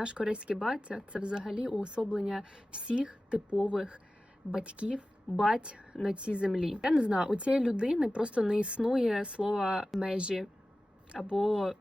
Наш корейський батя це взагалі уособлення всіх типових батьків, бать на цій землі. Я не знаю, у цієї людини просто не існує слова межі або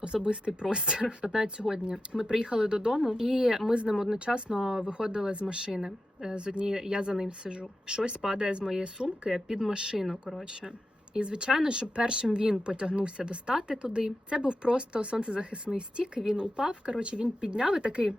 особистий простір. От навіть сьогодні ми приїхали додому, і ми з ним одночасно виходили з машини. Е, З однієї я за ним сижу. Щось падає з моєї сумки під машину. Коротше. І звичайно, що першим він потягнувся достати туди. Це був просто сонцезахисний стік. Він упав. Коротше, він підняв і такий.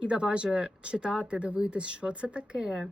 І давай же читати, дивитись, що це таке.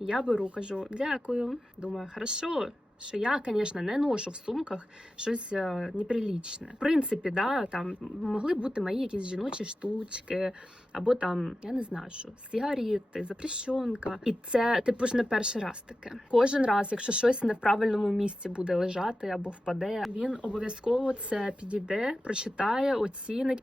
Я беру, кажу, дякую. Думаю, хорошо, що я, звісно, не ношу в сумках щось е, неприлічне. В принципі, да, там могли бути мої якісь жіночі штучки, або там, я не знаю, що сигарети, запрещенка. І це типу ж не перший раз таке. Кожен раз, якщо щось не в правильному місці буде лежати або впаде, він обов'язково це підійде, прочитає, оцінить,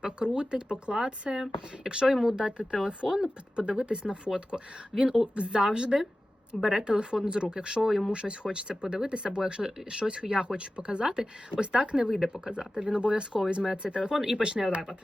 покрутить, поклацає. Якщо йому дати телефон, подивитись на фотку, він завжди бере телефон з рук. Якщо йому щось хочеться подивитися, або якщо щось я хочу показати, ось так не вийде показати. Він обов'язково візьме цей телефон і почне отак от.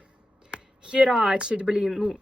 Хірачить, блін. Ну,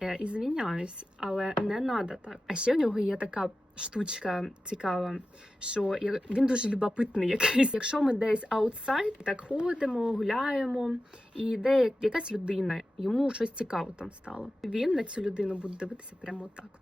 я і звіняюсь, але не треба так. А ще в нього є така штучка цікава, що він дуже любопитний якийсь. Якщо ми десь аутсайд, так ходимо, гуляємо, і йде якась людина, йому щось цікаво там стало. Він на цю людину буде дивитися прямо так.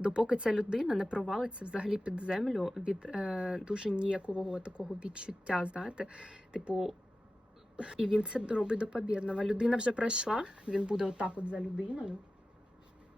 Допоки ця людина не провалиться взагалі під землю від е, дуже ніякового такого відчуття, знаєте, типу. І він це робить до побєдного. Людина вже пройшла, він буде отак от за людиною.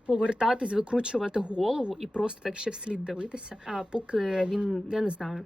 Повертатись, викручувати голову і просто так ще вслід дивитися. А поки він, я не знаю,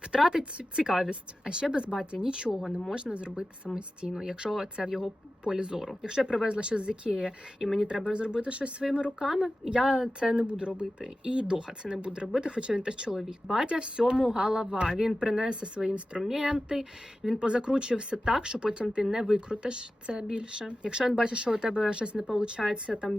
втратить цікавість. А ще без батя нічого не можна зробити самостійно, якщо це в його полі зору. Якщо я привезла щось з Ікеї і мені треба зробити щось своїми руками, я це не буду робити. І доха це не буде робити, хоча він теж чоловік. Батя всьому голова. Він принесе свої інструменти, він позакручує все так, що потім ти не викрутиш це більше. Якщо він бачить, що у тебе щось не виходить там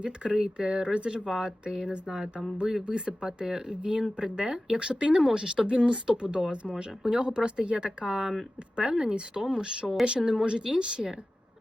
відкрити, розірвати, не знаю, там ви висипати, він прийде. Якщо ти не можеш, то він ну стопудово зможе. У нього просто є така впевненість в тому, що те, що не можуть інші.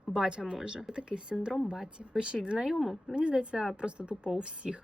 Батя може. Такий синдром баті. Пишіть знайому. Мені здається, просто тупо у всіх.